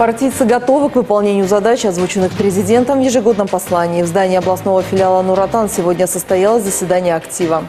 Партийцы готовы к выполнению задач, озвученных президентом в ежегодном послании. В здании областного филиала «Нуратан» сегодня состоялось заседание актива.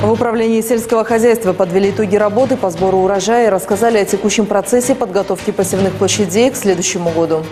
В управлении сельского хозяйства подвели итоги работы по сбору урожая и рассказали о текущем процессе подготовки посевных площадей к следующему году.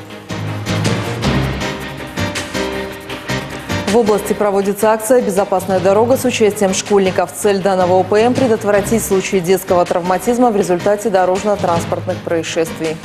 В области проводится акция «Безопасная дорога» с участием школьников. Цель данного ОПМ – предотвратить случаи детского травматизма в результате дорожно-транспортных происшествий.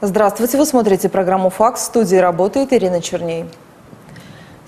Здравствуйте, вы смотрите программу «Факс». В студии работает Ирина Черней.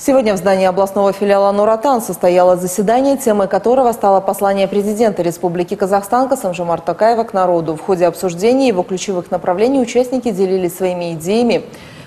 Сегодня в здании областного филиала «Нуратан» состоялось заседание, темой которого стало послание президента Республики Казахстан Касамжамар Такаева к народу. В ходе обсуждения его ключевых направлений участники делились своими идеями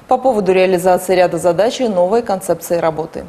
по поводу реализации ряда задач и новой концепции работы.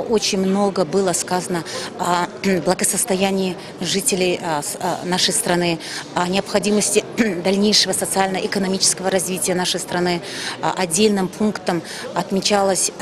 Очень много было сказано о благосостоянии жителей а, а, нашей страны, о необходимости дальнейшего социально-экономического развития нашей страны. А, отдельным пунктом отмечалось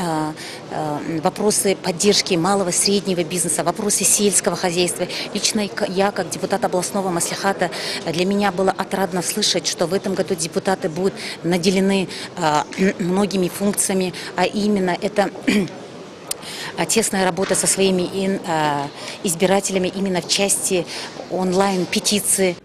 вопросы поддержки малого и среднего бизнеса, вопросы сельского хозяйства. Лично я, как депутат областного маслихата, для меня было отрадно слышать, что в этом году депутаты будут наделены многими функциями, а именно это тесная работа со своими а, избирателями именно в части онлайн-петиции.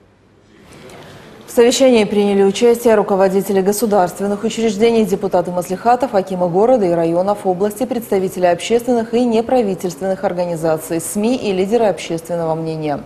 В совещании приняли участие руководители государственных учреждений, депутаты маслихатов, акимы города и районов области, представители общественных и неправительственных организаций, СМИ и лидеры общественного мнения.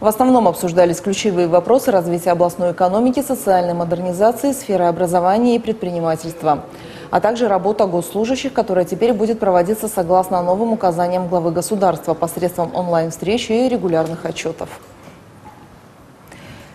В основном обсуждались ключевые вопросы развития областной экономики, социальной модернизации, сферы образования и предпринимательства а также работа госслужащих, которая теперь будет проводиться согласно новым указаниям главы государства посредством онлайн-встреч и регулярных отчетов.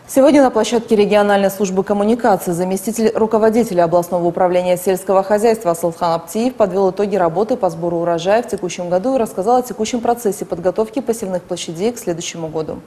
Сегодня на площадке региональной службы коммуникации заместитель руководителя областного управления сельского хозяйства Асылхан Аптиев подвел итоги работы по сбору урожая в текущем году и рассказал о текущем процессе подготовки посевных площадей к следующему году.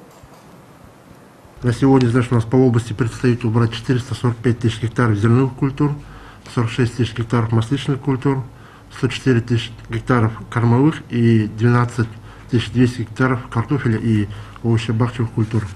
На сегодня, значит, у нас по области предстоит убрать 445 тысяч гектаров зерновых культур, 46 тысяч гектаров масличных культур, 104 тысяч гектаров кормовых и 12 200 гектаров картофеля и овощебахчевых культур.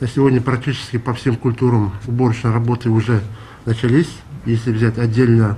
На сегодня практически по всем культурам уборочные работы уже начались. Если взять отдельно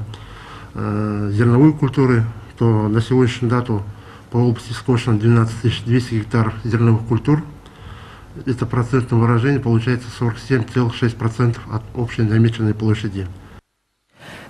э, зерновые культуры, то на сегодняшнюю дату по области скошено 12 200 гектаров зерновых культур. Это процентное выражение получается 47,6% от общей намеченной площади.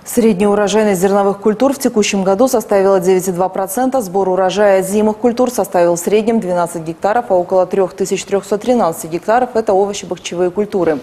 Средняя урожайность зерновых культур в текущем году составила 9,2%. Сбор урожая зимых культур составил в среднем 12 гектаров, а около 3313 гектаров – это овощи-бахчевые культуры.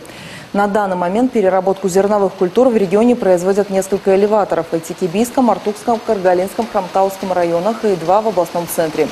На данный момент переработку зерновых культур в регионе производят несколько элеваторов – в Айтикибийском, Артукском, Каргалинском, Храмтауском районах и два в областном центре.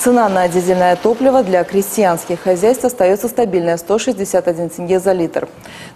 Цена на дизельное топливо для крестьянских хозяйств остается стабильная – 161 тенге за литр.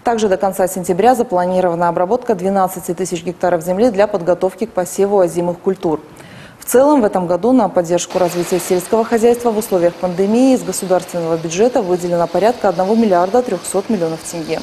Также до конца сентября запланирована обработка 12 тысяч гектаров земли для подготовки к посеву озимых культур. В целом, в этом году на поддержку развития сельского хозяйства в условиях пандемии из государственного бюджета выделено порядка 1 миллиарда 300 миллионов тенге.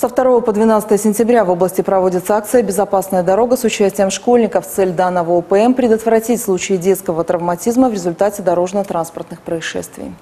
Со 2 по 12 сентября в области проводится акция «Безопасная дорога» с участием школьников. Цель данного ОПМ – предотвратить случаи детского травматизма в результате дорожно-транспортных происшествий.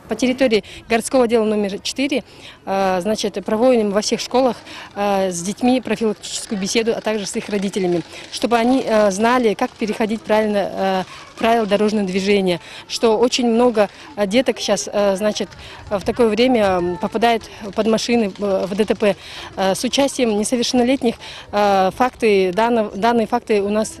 По территории городского отдела номер 4 э, значит, проводим во всех школах э, с детьми профилактическую беседу, а также с их родителями, чтобы они э, знали, как переходить правильно правил дорожного движения, что очень много деток сейчас, значит, в такое время попадает под машины в ДТП. С участием несовершеннолетних факты, данные, факты у нас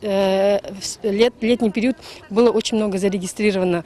в летний период было очень много зарегистрировано.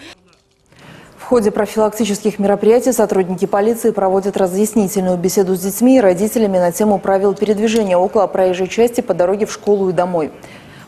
В ходе профилактических мероприятий сотрудники полиции проводят разъяснительную беседу с детьми и родителями на тему правил передвижения около проезжей части по дороге в школу и домой.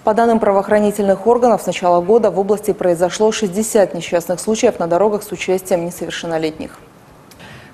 По данным правоохранительных органов, с начала года в области произошло 60 несчастных случаев на дорогах с участием несовершеннолетних.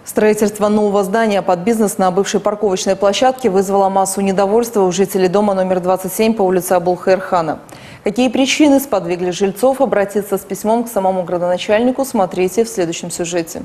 Строительство нового здания под бизнес на бывшей парковочной площадке вызвало массу недовольства у жителей дома номер 27 по улице Абулхайрхана. Какие причины сподвигли жильцов обратиться с письмом к самому градоначальнику, смотрите в следующем сюжете.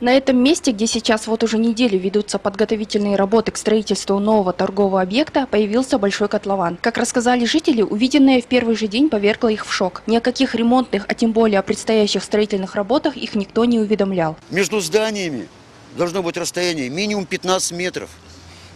На этом месте, где сейчас вот уже неделю ведутся подготовительные работы к строительству нового торгового объекта, появился большой котлован. Как рассказали жители, увиденное в первый же день повергло их в шок. Ни о каких ремонтных, а тем более о предстоящих строительных работах их никто не уведомлял. Между зданиями должно быть расстояние минимум 15 метров.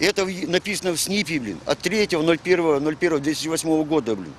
Это написано в СНИПе, блин, от 3.01.01.2008 года, блин.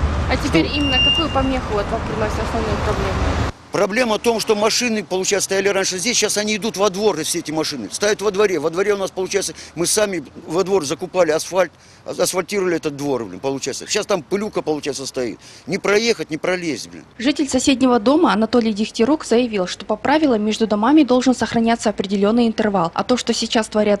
А теперь именно какую помеху вот вам приносит основную проблему? Проблема в том, что машины, получается, стояли раньше здесь, сейчас они идут во двор, все эти машины. Ставят во дворе. Во дворе у нас, получается, мы сами во двор закупали асфальт, асфальтировали этот двор, блин, получается. Сейчас там пылюка, получается, стоит. Не проехать, не пролезть, блин. Житель соседнего дома Анатолий Дегтярук заявил, что по правилам между домами должен сохраняться определенный интервал. А то, что сейчас творят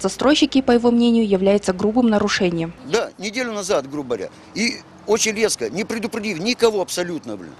застройщики, по его мнению, является грубым нарушением. Да, неделю назад, грубо говоря. И очень резко, не предупредив никого абсолютно, блин.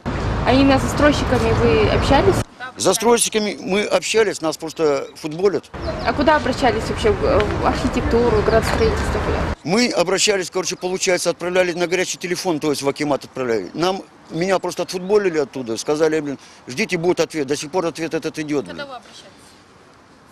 А именно с застройщиками вы общались? С застройщиками мы общались, нас просто футболят. А куда обращались вообще? В архитектуру, градостроительство? Мы обращались, короче, получается, отправляли на горячий телефон, то есть в Акимат отправляли. Нам, меня просто отфутболили оттуда, сказали, блин, ждите, будет ответ. До сих пор ответ этот идет. Блин. Когда вы обращались?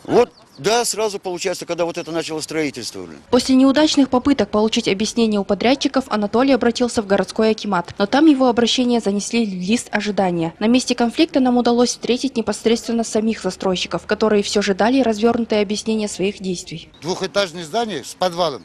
Вот, да, сразу получается, когда вот это начало строительство. После неудачных попыток получить объяснение у подрядчиков, Анатолий обратился в городской акимат. Но там его обращение занесли в лист ожидания. На месте конфликта нам удалось встретить непосредственно самих застройщиков, которые все же дали развернутое объяснение своих действий. Двухэтажное здание с подвалом.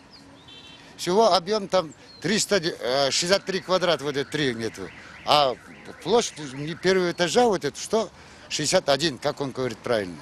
Всего объем там 363 квадрат, вот это 3 метра. А площадь первого этажа, вот это что? 61, как он говорит правильно.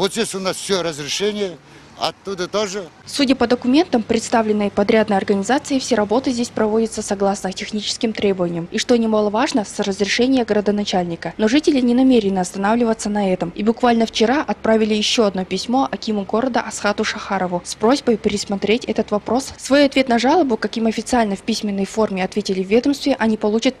Вот здесь у нас все разрешение, оттуда тоже. Судя по документам, представленной подрядной организации, все работы здесь проводятся согласно техническим требованиям. И что немаловажно, с разрешения городоначальника. Но жители не намерены останавливаться на этом. И буквально вчера отправили еще одно письмо Акиму города Асхату Шахарову с просьбой пересмотреть этот вопрос. Свой ответ на жалобу, каким официально в письменной форме ответили в ведомстве, они получат в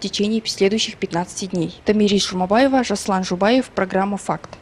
течение следующих 15 дней. Тамирис Шумабаева, Жаслан Жубаев, программа «Факт».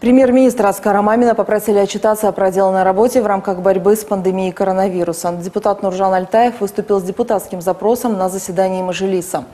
Премьер-министр Аскара Мамина попросили отчитаться о проделанной работе в рамках борьбы с пандемией коронавируса. Депутат Нуржан Альтаев выступил с депутатским запросом на заседании Мажилиса.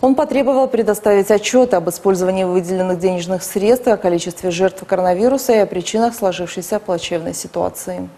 Он потребовал предоставить отчет об использовании выделенных денежных средств, о количестве жертв коронавируса и о причинах сложившейся плачевной ситуации.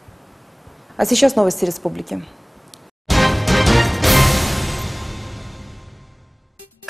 А сейчас новости республики.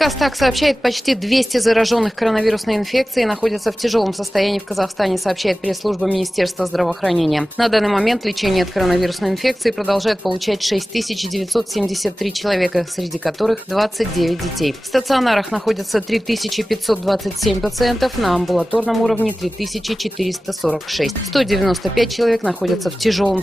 Кастак сообщает, почти 200 зараженных коронавирусной инфекцией находятся в тяжелом состоянии в Казахстане, сообщает пресс-служба Министерства здравоохранения. На данный момент лечение от коронавирусной инфекции продолжает получать 6973 человека, среди которых 29 детей. В стационарах находятся 3527 пациентов, на амбулаторном уровне 3446. 195 человек находятся в тяжелом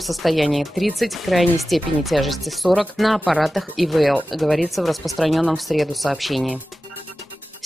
состоянии, 30 в крайней степени тяжести, 40 на аппаратах ИВЛ, говорится в распространенном в среду сообщении. Германии.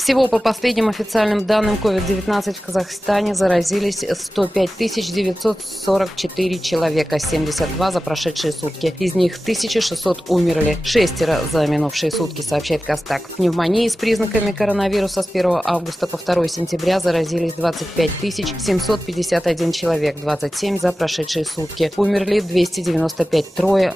Всего по последним официальным данным COVID-19 в Казахстане заразились 105 944 человека, 72 за прошедшие сутки. Из них 1600 умерли, шестеро за минувшие сутки, сообщает Костак. Пневмонии с признаками коронавируса с 1 августа по 2 сентября заразились 25 751 человек, 27 за прошедшие сутки. Умерли 295 трое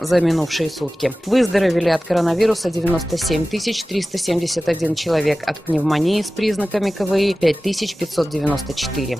за минувшие сутки. Выздоровели от коронавируса 97 371 человек, от пневмонии пневмонии с признаками КВИ 5594.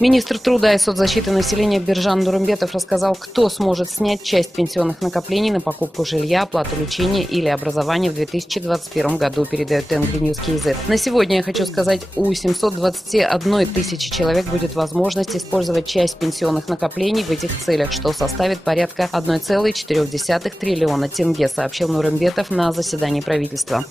Министр труда и соцзащиты населения Биржан Нурымбетов рассказал, кто сможет снять часть пенсионных накоплений на покупку жилья, оплату лечения или образования в 2021 году, передает Tengri News KZ. На сегодня я хочу сказать, у 721 тысячи человек будет возможность использовать часть пенсионных накоплений в этих целях, что составит порядка 1,4 триллиона тенге, сообщил Нурымбетов на заседании правительства.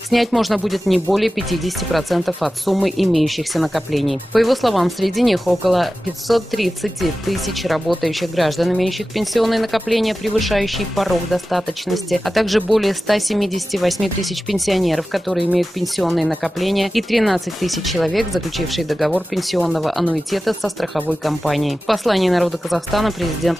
Снять можно будет не более 50% от суммы имеющихся накоплений. По его словам, среди них около 530 тысяч работающих граждан, имеющих пенсионные накопления, превышающие порог достаточности, а также более 178 тысяч пенсионеров, которые имеют пенсионные накопления, и 13 тысяч человек, заключившие договор пенсионного аннуитета со страховой компанией. В послании народа Казахстана президент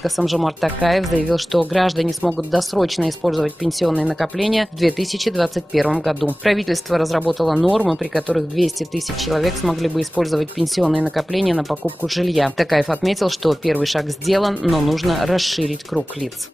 Касамжамар Такаев заявил, что граждане смогут досрочно использовать пенсионные накопления в 2021 году. Правительство разработало нормы, при которых 200 тысяч человек смогли бы использовать пенсионные накопления на покупку жилья жилья. Такаев отметил, что первый шаг сделан, но нужно расширить круг лиц.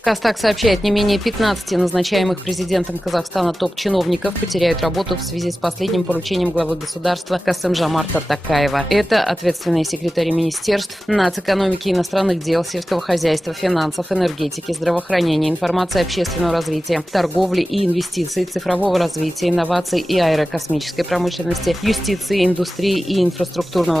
Кастак сообщает, не менее 15 назначаемых президентом Казахстана топ-чиновников потеряют работу в связи с последним поручением главы государства Касым Жамарта Такаева. Это ответственные секретари министерств, нацэкономики, иностранных дел, сельского хозяйства, финансов, энергетики, здравоохранения, информации общественного развития, торговли и инвестиций, цифрового развития, инноваций и аэрокосмической промышленности, юстиции, индустрии и инфраструктурного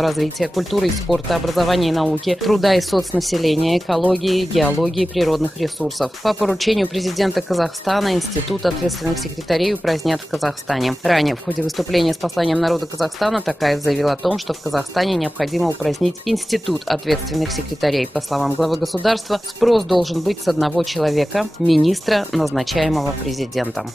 развития, культуры и спорта, образования и науки, труда и соцнаселения, экологии, геологии, природных ресурсов ресурсов. По поручению президента Казахстана Институт ответственных секретарей упразднят в Казахстане. Ранее в ходе выступления с посланием народа Казахстана Такаев заявил о том, что в Казахстане необходимо упразднить Институт ответственных секретарей. По словам главы государства, спрос должен быть с одного человека – министра, назначаемого президентом.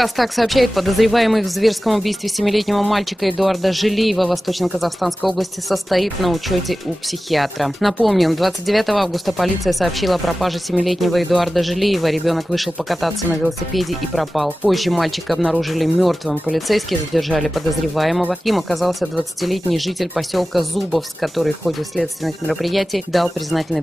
Кастак сообщает, подозреваемый в зверском убийстве семилетнего мальчика Эдуарда Жилиева Восточно-Казахстанской области состоит на учете у психиатра. Напомним, 29 августа полиция сообщила о пропаже семилетнего Эдуарда Жилиева. Ребенок вышел покататься на велосипеде и пропал. Позже мальчика обнаружили мертвым. Полицейские задержали подозреваемого. Им оказался 20-летний житель поселка Зубовск, который в ходе следственных мероприятий дал признательные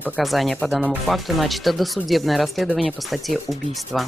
показания. По данному факту начато досудебное расследование по статье «Убийство».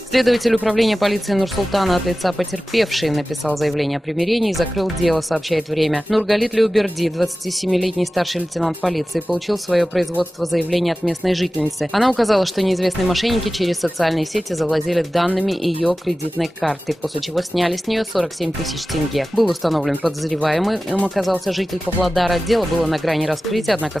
Следователь управления полиции Нурсултана от лица потерпевшей написал заявление о примирении и закрыл дело, сообщает время. Нургалит Люберди, 27-летний старший лейтенант полиции, получил свое производство заявления от местной жительницы. Она указала, что неизвестные мошенники через социальные сети завладели данными ее кредитной карты, после чего сняли с нее 47 тысяч тенге. Был установлен подозреваемый, им оказался житель Павлодара. Дело было на грани раскрытия, однако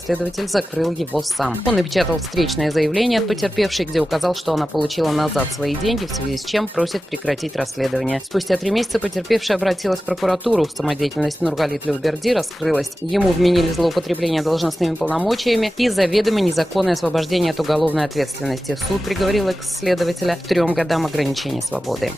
следователь закрыл его сам. Он напечатал встречное заявление от потерпевшей, где указал, что она получила назад свои деньги в связи с чем просит прекратить расследование. Спустя три месяца потерпевшая обратилась в прокуратуру. Самодеятельность Нургалит Люберди раскрылась. Ему вменили злоупотребление должностными полномочиями и заведомо незаконное освобождение от уголовной ответственности. Суд приговорил экс-следователя к трем годам ограничения свободы.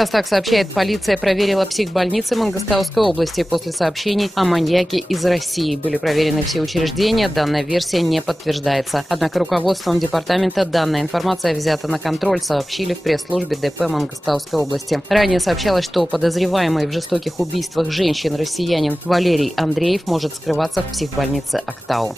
Кастак сообщает, полиция проверила психбольницы Мангостауской области после сообщений о маньяке из России. Были проверены все учреждения, данная версия не подтверждается. Однако руководством департамента данная информация взята на контроль, сообщили в пресс-службе ДП Мангостауской области. Ранее сообщалось, что подозреваемый в жестоких убийствах женщин россиянин Валерий Андреев может скрываться в психбольнице Актау.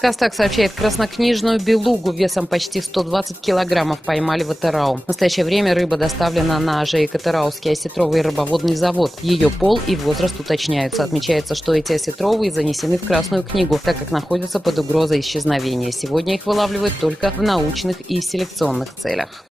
Кастак сообщает, краснокнижную белугу весом почти 120 килограммов поймали в Атырау. В настоящее время рыба доставлена на Жейкатырауский осетровый рыбоводный завод. Ее пол и возраст уточняются. Отмечается, что эти осетровые занесены в Красную книгу, так как находятся под угрозой исчезновения. Сегодня их вылавливают только в научных и селекционных целях.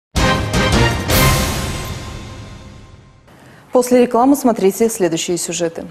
После рекламы смотрите следующие сюжеты.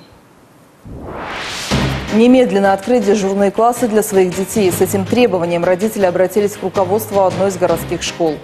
Немедленно открыть дежурные классы для своих детей. С этим требованием родители обратились к руководству одной из городских школ.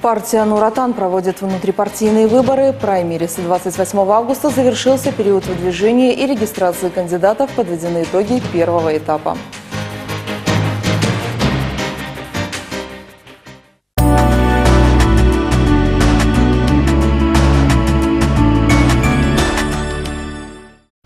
Партия «Нуратан» проводит внутрипартийные выборы. Праймерис 28 августа завершился период выдвижения и регистрации кандидатов. Подведены итоги первого этапа.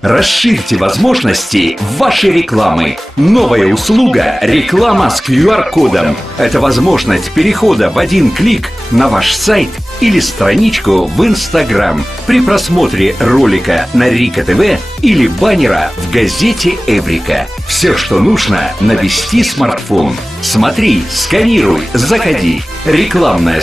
Расширьте возможности вашей рекламы. Новая услуга – реклама с QR-кодом. Это возможность перехода в один клик на ваш сайт или страничку в Instagram при просмотре ролика на Рика ТВ или баннера в газете Эврика. Все, что нужно, навести смартфон. Смотри, сканируй, заходи. Рекламная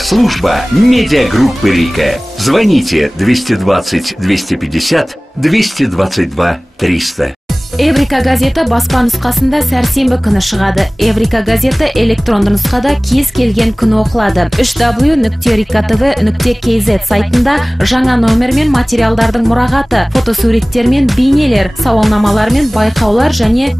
служба медиагруппы Рика. Звоните 220 250 222 300. эврика газеті баспа нұсқасында сәрсенбі күні шығады. Эврика газеті электронды нұсқада кез келген күні оқылады. Үш w нүкте рика тв нүкте kz сайтында жаңа номер мен материалдардың мұрағаты фотосуреттер мен бейнелер сауалнамалар мен байқаулар және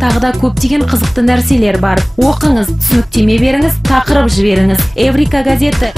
тағы да көптеген қызықты нәрселер бар. Оқыңыз түсініктеме беріңіз тақырып жіберіңіз. Эврика газеті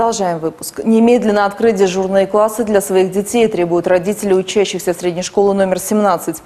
Продолжаем выпуск. Немедленно открыть дежурные классы для своих детей требуют родители учащихся средней школы номер 17.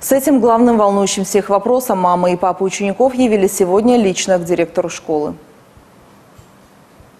С этим главным волнующим всех вопросом мамы и папы учеников явились сегодня лично к директору школы.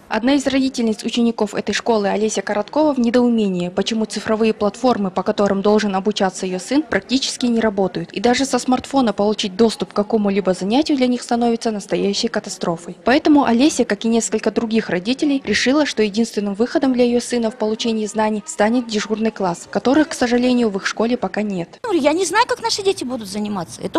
Одна из родительниц учеников этой школы, Олеся Короткова, в недоумении, почему цифровые платформы, по которым должен обучаться ее сын, практически не работают. И даже со смартфона получить доступ к какому-либо занятию для них становится настоящей катастрофой. Поэтому Олеся, как и несколько других родителей, решила, что единственным выходом для ее сына в получении знаний станет дежурный класс, которых, к сожалению, в их школе пока нет. Я не знаю, как наши дети будут заниматься. Это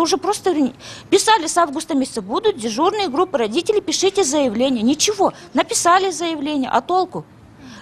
уже просто писали с августа месяца. Будут дежурные группы родителей, пишите заявление. Ничего, написали заявление, а толку?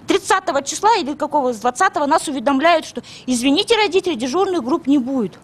30 числа или какого, с 20 нас уведомляют, что извините, родители, дежурных групп не будет.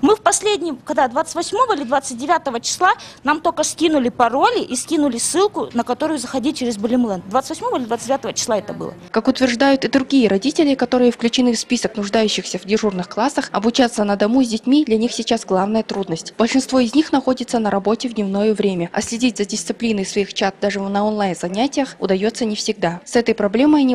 Мы в последнем, когда 28 или 29 числа, нам только скинули пароли и скинули ссылку, на которую заходить через Балимленд. 28 или 29 числа это было. Как утверждают и другие родители, которые включены в список нуждающихся в дежурных классах, обучаться на дому с детьми для них сейчас главная трудность. Большинство из них находится на работе в дневное время, а следить за дисциплиной своих чат даже на онлайн-занятиях удается не всегда. С этой проблемой они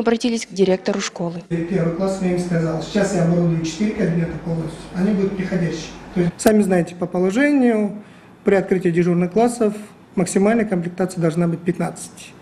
обратились к директору школы. Первый класс я им сказал, сейчас я оборудую 4 кабинета полностью, они будут приходящие. То есть, сами знаете, по положению при открытии дежурных классов максимальная комплектация должна быть 15.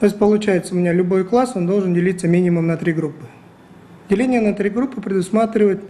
То есть получается, у меня любой класс, он должен делиться минимум на три группы. Деление на три группы предусматривает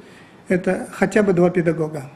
это хотя бы два педагога.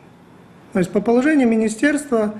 То есть по положению министерства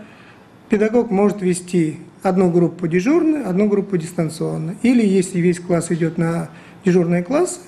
педагог может вести одну группу дежурную, одну группу дистанционно. Или если весь класс идет на дежурные классы,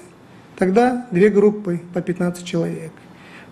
тогда две группы по 15 человек.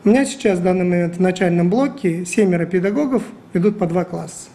У меня сейчас в данный момент в начальном блоке семеро педагогов ведут по два класса,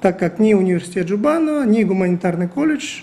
так как ни университет Жубанова, ни гуманитарный колледж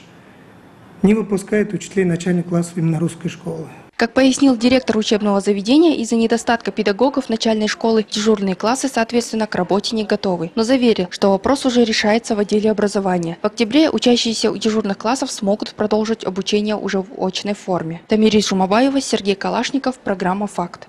не выпускает учителей начальных классов именно русской школы. Как пояснил директор учебного заведения, из-за недостатка педагогов начальной школы дежурные классы, соответственно, к работе не готовы. Но заверил, что вопрос уже решается в отделе образования. В октябре учащиеся у дежурных классов смогут продолжить обучение уже в очной форме. Тамирис Жумабаева, Сергей Калашников, программа «Факт».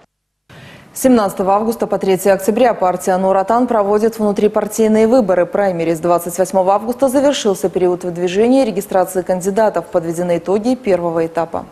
17 августа по 3 октября партия «Нуратан» проводит внутрипартийные выборы. Праймерис 28 августа завершился период выдвижения и регистрации кандидатов. Подведены итоги первого этапа.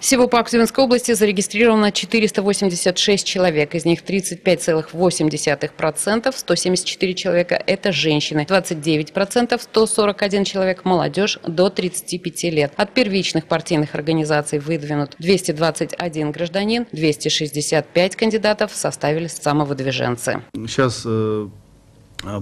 Всего по Актюбинской области зарегистрировано 486 человек, из них 35,8%, 174 человека – это женщины, 29%, 141 человек – молодежь до 35 лет. От первичных партийных организаций выдвинут 221 гражданин, 265 кандидатов составили самовыдвиженцы. Сейчас э,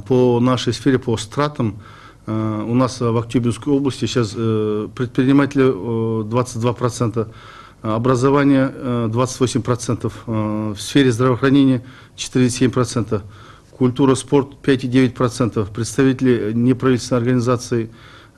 по нашей сфере, по стратам, у нас в Актюбинской области сейчас э, предприниматели 22%, э, образование 28%, в сфере здравоохранения 4,7%, культура, спорт 5,9%, представители неправительственной организации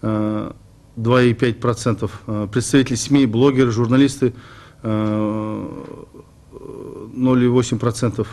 2,5%, представители СМИ, блогеры, журналисты 0,8%,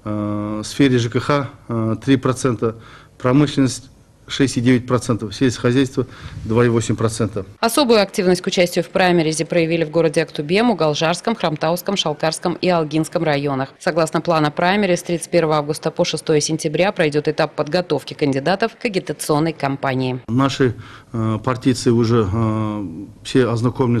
в сфере ЖКХ 3%, промышленность 6,9%, сельскохозяйство 2,8%. Особую активность к участию в праймеризе проявили в городе Актубе, Галжарском, Храмтауском, Шалкарском и Алгинском районах. Согласно плана праймериз, с 31 августа по 6 сентября пройдет этап подготовки кандидатов к агитационной кампании. Наши э, партийцы уже э, все ознакомлены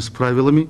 с правилами.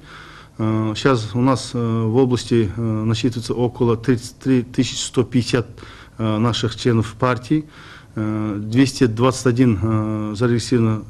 Э, сейчас у нас в области насчитывается около 33 150 э, наших членов партии. 221 э, зарегистрировано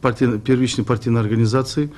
партийной, первичной партийной организации.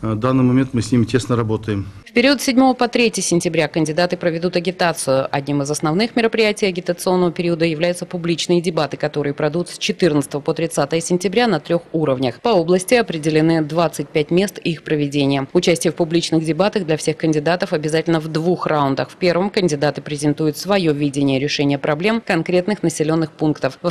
В э, данный момент мы с ними тесно работаем период с 7 по 3 сентября кандидаты проведут агитацию. Одним из основных мероприятий агитационного периода являются публичные дебаты, которые пройдут с 14 по 30 сентября на трех уровнях. По области определены 25 мест их проведения. Участие в публичных дебатах для всех кандидатов обязательно в двух раундах. В первом кандидаты презентуют свое видение решения проблем конкретных населенных пунктов. Во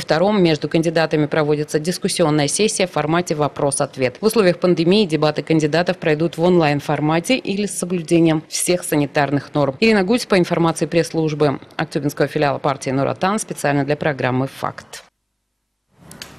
втором между кандидатами проводится дискуссионная сессия в формате вопрос-ответ. В условиях пандемии дебаты кандидатов пройдут в онлайн-формате или с соблюдением соблюдением всех санитарных норм. Ирина Гусь по информации пресс-службы Актюбинского филиала партии «Нуратан» специально для программы «Факт».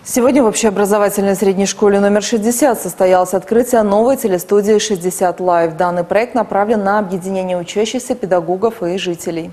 Сегодня в общеобразовательной средней школе номер 60 состоялось открытие новой телестудии «60 Лайв». Данный проект направлен на объединение учащихся, педагогов и жителей.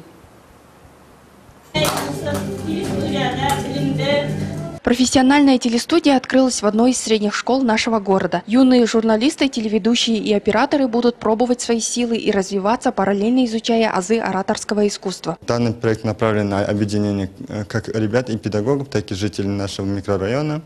Профессиональная телестудия открылась в одной из средних школ нашего города. Юные журналисты, телеведущие и операторы будут пробовать свои силы и развиваться, параллельно изучая азы ораторского искусства. Данный проект направлен на объединение э, как ребят и педагогов, так и жителей нашего микрорайона.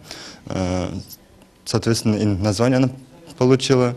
Э, Соответственно, и название она получила,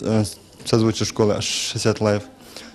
э, созвучие школы 60 Life.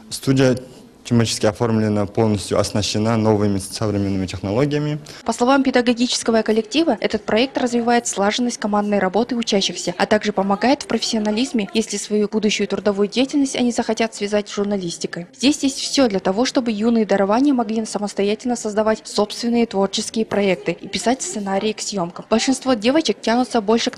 Студия тематически оформлена, полностью оснащена новыми современными технологиями. По словам педагогического коллектива, этот проект развивает слаженность командной работы учащихся, а также помогает в профессионализме, если свою будущую трудовую деятельность они захотят связать с журналистикой. Здесь есть все для того, чтобы юные дарования могли самостоятельно создавать собственные творческие проекты и писать сценарии к съемкам. Большинство девочек тянутся больше к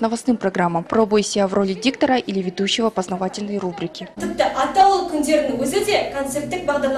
новостным программам, пробуя себя в роли диктора или ведущего познавательной рубрики.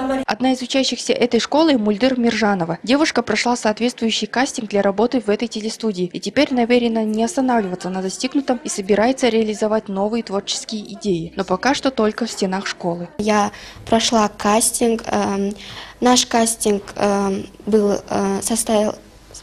тіпті атаул күндердің өзі де концерттік бағдарлама Одна из учащихся этой школы – Мульдыр Миржанова. Девушка прошла соответствующий кастинг для работы в этой телестудии и теперь намерена не останавливаться на достигнутом и собирается реализовать новые творческие идеи, но пока что только в стенах школы. Я прошла кастинг. эм, Наш кастинг эм, был, э, составил,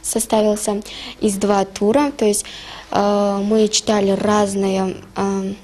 составился из два тура. То есть э, мы читали разные эм,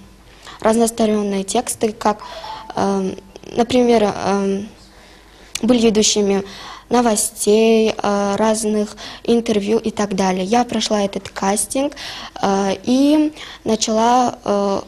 разносторонние тексты, как, эм, например, эм, были ведущими новостей, э, разных интервью и так далее. Я прошла этот кастинг э, и начала э,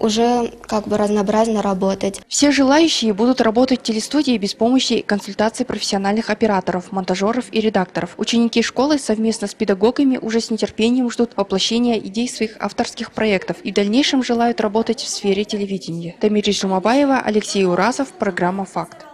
уже как бы разнообразно работать. Все желающие будут работать в телестудии без помощи консультаций профессиональных операторов, монтажеров и редакторов. Ученики школы совместно с педагогами уже с нетерпением ждут воплощения идей своих авторских проектов и в дальнейшем желают работать в сфере телевидения. Тамира Жумабаева, Алексей Уразов, программа «Факт».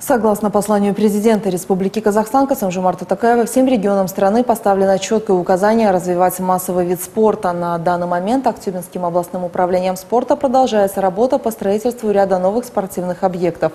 Согласно посланию президента Республики Казахстан Касымжумарта Такаева, всем регионам страны поставлено четкое указание развивать массовый вид спорта. На данный момент Актюбинским областным управлением спорта продолжается работа по строительству ряда новых спортивных объектов,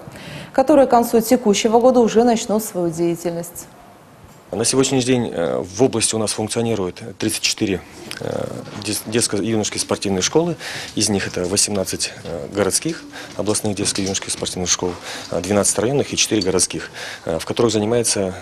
которые к концу текущего года уже начнут свою деятельность. На сегодняшний день э, в области у нас функционирует 34 э, дет- детско-юношеские спортивные школы. Из них это 18 э, городских областных детско-юношеских спортивных школ, э, 12 районных и 4 городских, в которых занимается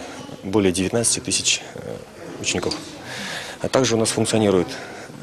более 19 тысяч учеников. А также у нас функционирует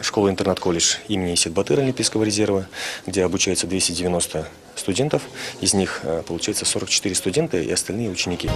школа-интернат-колледж имени Сидбатыра Олимпийского резерва, где обучается 290 студентов. Из них получается 44 студента и остальные ученики.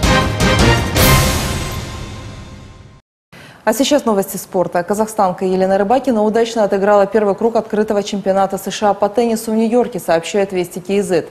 А сейчас новости спорта. Казахстанка Елена Рыбакина удачно отыграла первый круг открытого чемпионата США по теннису в Нью-Йорке, сообщает Вести КИЗ.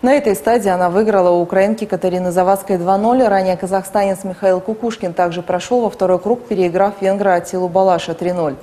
На этой стадии она выиграла у украинки Катарины Завадской 2-0. Ранее казахстанец Михаил Кукушкин также прошел во второй круг, переиграв венгра Атилу Балаша 3-0.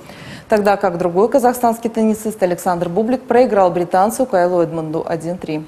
Тогда как другой казахстанский теннисист Александр Бублик проиграл британцу Кайлу Эдмонду 1-3.